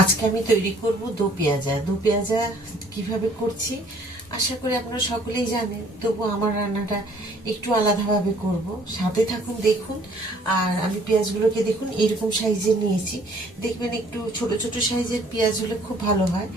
আজকে আমি তৈরি করব দো পেঁয়াজা। দো পেঁয়াজা কীভাবে করছি? আশা করি আপনারা সকলেই জানেন, তবু আমার রান্নাটা একটু আলাদাভাবে করব। সাথে থাকুন, দেখুন, আর আমি পেঁয়াজগুলোকে দেখুন এরকম সাইজের নিয়েছি। দেখবেন একটু ছোট ছোট সাইজের পেঁয়াজ হলে খুব ভালো হয়।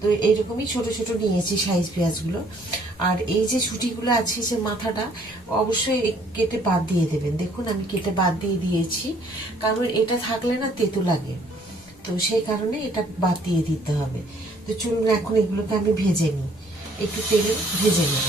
তো এইরকমই ছোট ছোট নিয়েছি সাইজ পেঁয়াজগুলো। আর এই যে ছুটিগুলো আছে যে মাথাটা অবশ্যই কেটে বাদ দিয়ে দেবেন। দেখুন, আমি কেটে বাদ দিয়ে দিয়েছি। কারণ এটা থাকলে না তেতো লাগে। তো সেই কারণে এটা বাদ দিয়ে দিতে হবে। তো চলুন, এখন এগুলোকে আমি ভেজে নিই। একটু তেলে ভেজে নেব।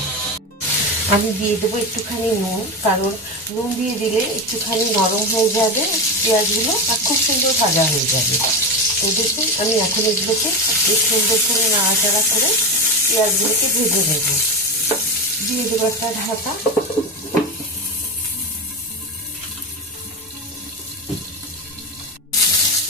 আমি দিয়ে দেবো একটুখানি নুন, কারণ নুন দিয়ে দিলে একটুখানি নরম হয়ে যাবে পেঁয়াজগুলো আর খুব সুন্দর ভাজা হয়ে যাবে। তো দেখুন, আমি এখন এগুলোকে এই সুন্দর করে নাড়াচাড়া করে পেঁয়াজগুলোকে ভেজে নেব। দিয়ে দেবো একটা ঢাকা।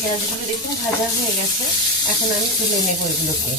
পেঁয়াজগুলো দেখুন ভাজা হয়ে গেছে। এখন আমি তুলে নেব এগুলোকে।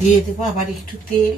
দিয়ে দেবো আবার একটু তেল।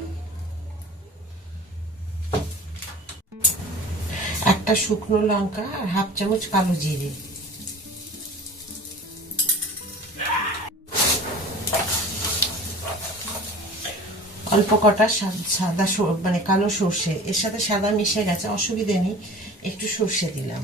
একটা শুকনো লঙ্কা আর হাফ চামচ কালো জিরে। অল্প কটা সাদা মানে কালো সর্ষে, এর সাথে সাদা মিশে গেছে, অসুবিধে নেই, একটু সর্ষে দিলাম।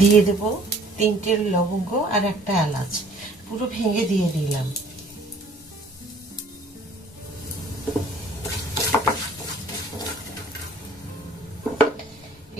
দিয়ে দেব তিনটে লবঙ্গ আর একটা এলাচ, পুরো ভেঙে দিয়ে দিলাম।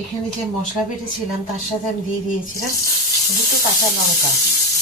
এখানে যে মশলা বেটেছিলাম, তার সাথে আমি দিয়ে দিয়েছিলাম দুটো কাঁচা লঙ্কা।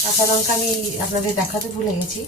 কাঁচা লঙ্কা আমি আপনাদের দেখাতে ভুলে গেছি।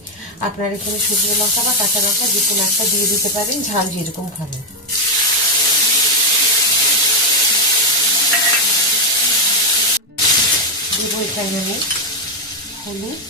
আপনারা এখানে শুকনো লঙ্কা বা কাঁচা লঙ্কা যে কোনো একটা দিয়ে দিতে পারেন, ঝাল যেরকম খাবেন আমি হলুদ,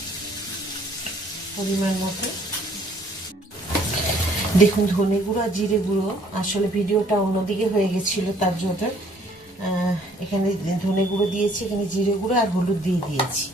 পরিমাণ মতো। দেখুন, ধনে গুঁড়ো জিরে গুঁড়ো। আসলে ভিডিওটা অন্যদিকে হয়ে গেছিল তার জন্য। এখানে ধনে গুঁড়ো দিয়েছি, এখানে জিরে গুঁড়ো আর হলুদ দিয়ে দিয়েছি।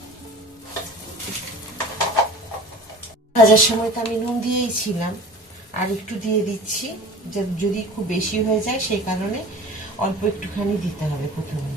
ভাজার সময় তো আমি নুন দিয়েই ছিলাম, আর একটু দিয়ে দিচ্ছি যদি খুব বেশি হয়ে যায় সেই কারণে অল্প একটুখানি দিতে হবে প্রথমে।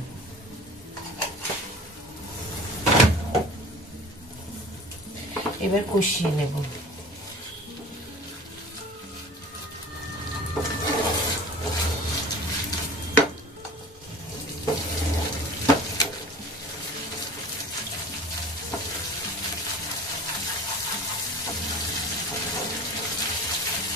এবার কষিয়ে নেব।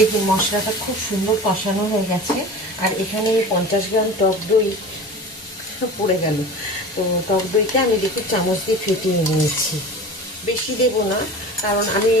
দেখুন, মশলাটা খুব সুন্দর কষানো হয়ে গেছে। আর এখানে পঞ্চাশ গ্রাম টক দই পড়ে গেল। তো টক দইটা আমি দেখি চামচ দিয়ে ফেটিয়ে নিয়েছি। বেশি দেব না, কারণ আমি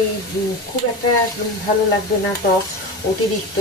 খুব একটা ভালো লাগবে না টক অতিরিক্ত।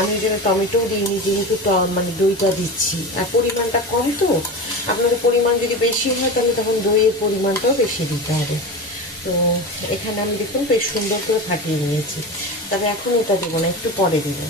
আমি জন্য টমেটোও দিইনি, যেহেতু মানে দইটা দিচ্ছি। আর পরিমাণটা কম তো। আপনাদের পরিমাণ যদি বেশি হয়, তাহলে তখন দইয়ের পরিমাণটাও বেশি দিতে হবে। তো এখানে আমি দেখুন বেশ সুন্দর করে ফাটিয়ে নিয়েছি। তবে এখন এটা দেবো না, একটু পরে দেবো।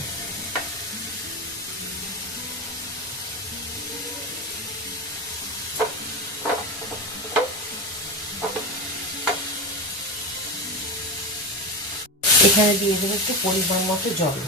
এখানে দিয়ে দেবো একটু পরিমাণ মতো জল।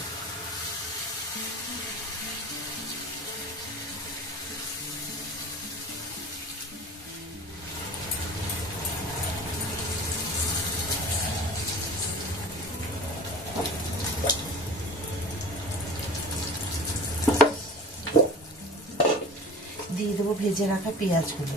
দিয়ে দেবো, ভেজে রাখা পেঁয়াজগুলো।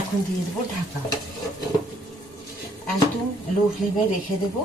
এখন দিয়ে দেবো ঢাকা। একদম লো ফ্লেমে রেখে দেব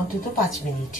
অন্তত পাঁচ মিনিট।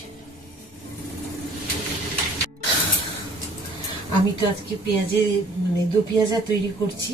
আমি তো আজকে পেঁয়াজে মানে দু পেঁয়াজা তৈরি করছি।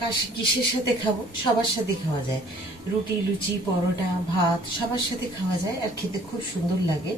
কাশ কিসের সাথে খাব? সবার সাথে খাওয়া যায়। রুটি, লুচি, পরোটা, ভাত, সবার সাথে খাওয়া যায় আর খেতে খুব সুন্দর লাগে।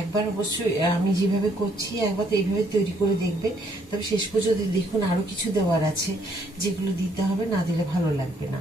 একবার অবশ্যই আমি যেভাবে করছি, একবার তো এইভাবে তৈরি করে দেখবেন। তবে শেষ পর্যন্ত দেখুন আরও কিছু দেওয়ার আছে, যেগুলো দিতে হবে, না দিলে ভালো লাগবে না।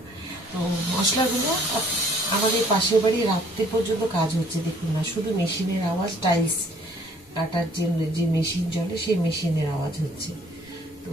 তো মশলাগুলো, আমাদের পাশের বাড়ি রাত্রে পর্যন্ত কাজ হচ্ছে, দেখুন না, শুধু মেশিনের আওয়াজ, টাইলস কাটার যে যে মেশিন চলে, সেই মেশিনের আওয়াজ হচ্ছে। তো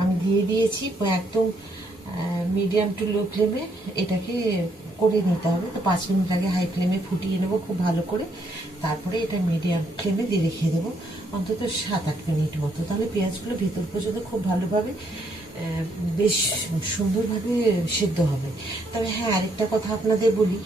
আমি দিয়ে দিয়েছি একদম মিডিয়াম টু লো ফ্লেমে এটাকে করে নিতে হবে। তো পাঁচ মিনিট আগে হাই ফ্লেমে ফুটিয়ে নেব খুব ভালো করে। তারপরে এটা মিডিয়াম ফ্লেমে দিয়ে রেখে দেবো। অন্তত সাত আট মিনিট মতো। তাহলে পেঁয়াজগুলো ভেতর পর্যন্ত খুব ভালোভাবে বেশ সুন্দরভাবে সেদ্ধ হবে। তবে হ্যাঁ আরেকটা কথা আপনাদের বলি।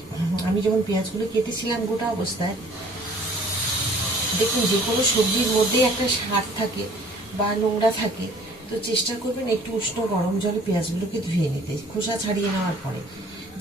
আমি যখন পেঁয়াজগুলো কেটেছিলাম গোটা অবস্থায়, দেখুন যে কোনো সবজির মধ্যেই একটা সার থাকে। বা নোংরা থাকে, তো চেষ্টা করবেন একটু উষ্ণ গরম জলে পেঁয়াজগুলোকে ধুয়ে নিতে, খোসা ছাড়িয়ে নেওয়ার পরে।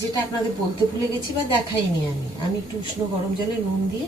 যেটা আপনাদের বলতে ভুলে গেছি বা দেখাইনি আমি। আমি একটু উষ্ণ গরম জলে নুন দিয়ে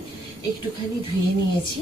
একটুখানি ধুয়ে নিয়েছি,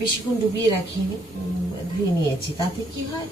বেশিক্ষণ ডুবিয়ে রাখিনি ধুয়ে নিয়েছি। তাতে কি হয়,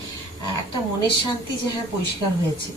একটা মনের শান্তি যে হ্যাঁ পরিষ্কার হয়েছে।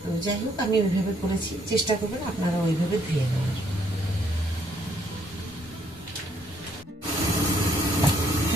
তো যাই হোক, আমি ওইভাবে করেছি, চেষ্টা করবেন আপনারা ওইভাবে ধুয়ে নেওয়ার।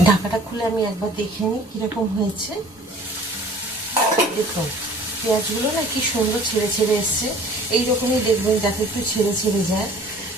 ঢাকাটা খুলে আমি একবার দেখে নিই কীরকম হয়েছে। দেখুন, পেঁয়াজগুলো না কি সুন্দর ছেড়ে ছেড়ে এসছে। এইরকমই দেখবেন যাতে একটু ছেড়ে ছেড়ে যায়।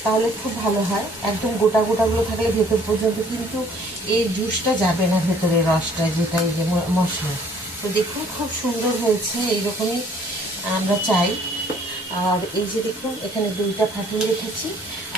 তাহলে খুব ভালো হয়। একদম গোটা গোটাগুলো থাকলে ভেতর পর্যন্ত কিন্তু এর জুসটা যাবে না ভেতরে রসটা যেটা এই যে মশলা। তো দেখুন, খুব সুন্দর হয়েছে। এইরকমই আমরা চাই। আর এই যে দেখুন, এখানে দইটা ফাটিয়ে রেখেছি।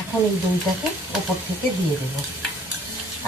এখন এই দইটাকে ওপর থেকে দিয়ে দেবো।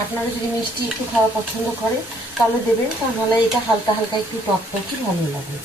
আপনারা যদি মিষ্টি একটু খাওয়া পছন্দ করেন তাহলে দেবেন তাহলে এটা হালকা হালকা একটু টক টকই ভালো লাগে।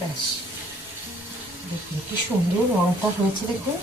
ব্যাস। দেখুন, কি সুন্দর রংটা হয়েছে, দেখুন।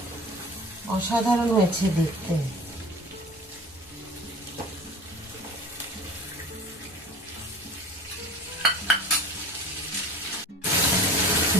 অসাধারণ হয়েছে দেখতে।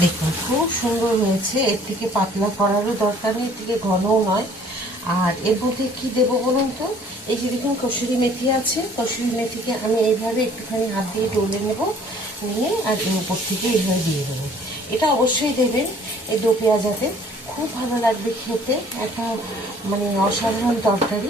দেখুন, খুব সুন্দর হয়েছে। এর থেকে পাতলা করারও দরকার নেই, এর থেকে ঘনও নয়। আর এর মধ্যে কী দেবো বলুন তো? এই যে দেখুন, কসুরি মেথি আছে। কসুরি মেথিকে আমি এইভাবে একটুখানি হাত দিয়ে ডলে নেব, নিয়ে আর এর উপর থেকে এইভাবে দিয়ে দেবো। এটা অবশ্যই দেবেন এই দো পেঁয়াজাতে। খুব ভালো লাগবে খেতে, একটা মানে অসাধারণ তরকারি।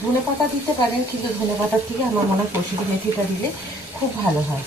ধনে পাতা দিতে পারেন, কিন্তু ধনে পাতার থেকে আমার মনে হয় কসুরি মেথিটা দিলে খুব ভালো হয়।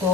তো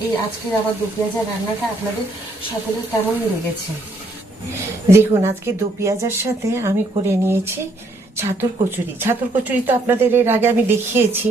এই আজকের আমার দু পেঁয়াজা রান্নাটা আপনাদের সকলের কেমন লেগেছে? দেখুন, আজকে দু পেঁয়াজার সাথে আমি করে নিয়েছি ছাতুর কচুরি। ছাতুর কচুরি তো আপনাদের এর আগে আমি দেখিয়েছি।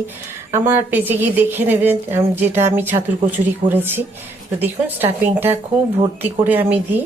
আমার পেজে গিয়ে দেখে নেবেন যেটা আমি ছাতুর কচুরি করেছি। তো দেখুন স্টাফিংটা খুব ভর্তি করে আমি দিই।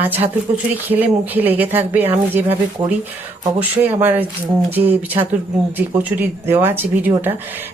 আর ছাতুর কচুরি খেলে মুখে লেগে থাকবে, আমি যেভাবে করি, অবশ্যই আমার যে ছাতুর যে কচুরি দেওয়া আছে ভিডিওটা,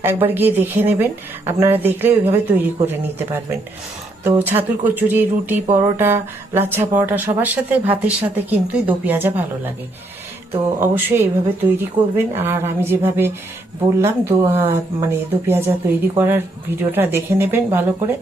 একবার গিয়ে দেখে নেবেন। আপনারা দেখলে ওইভাবে তৈরি করে নিতে পারবেন। তো ছাতুর কচুরি, রুটি, পরোটা, লাচ্ছা পরোটা সবার সাথে, ভাতের সাথে কিন্তু দো পেঁয়াজা ভালো লাগে। তো অবশ্যই এইভাবে তৈরি করবেন। আর আমি যেভাবে বললাম, দো মানে দো পেঁয়াজা তৈরি করার ভিডিওটা দেখে নেবেন ভালো করে,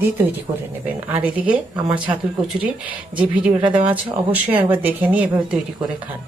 দিয়ে তৈরি করে নেবেন। আর এদিকে আমার ছাতুর কচুরির যে ভিডিওটা দেওয়া আছে, অবশ্যই একবার দেখে নিয়ে এভাবে তৈরি করে খান।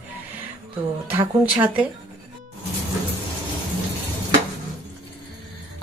তো থাকুন সাথে।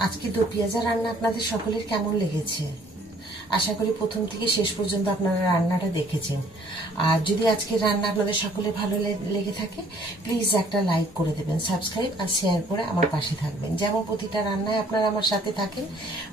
আজকে দো পেঁয়াজা রান্না আপনাদের সকলের কেমন লেগেছে? আশা করি প্রথম থেকে শেষ পর্যন্ত আপনারা রান্নাটা দেখেছেন। আর যদি আজকে রান্না আপনাদের সকলে ভালো লেগে থাকে প্লিজ একটা লাইক করে দেবেন সাবস্ক্রাইব আর শেয়ার করে আমার পাশে থাকবেন। যেমন প্রতিটা রান্নায় আপনারা আমার সাথে থাকেন,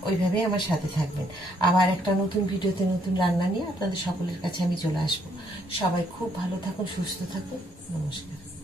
ওইভাবেই আমার সাথে থাকবেন। আবার একটা নতুন ভিডিওতে নতুন রান্না নিয়ে আপনাদের সকলের কাছে আমি চলে আসব। সবাই খুব ভালো থাকুন, সুস্থ থাকুন। নমস্কার।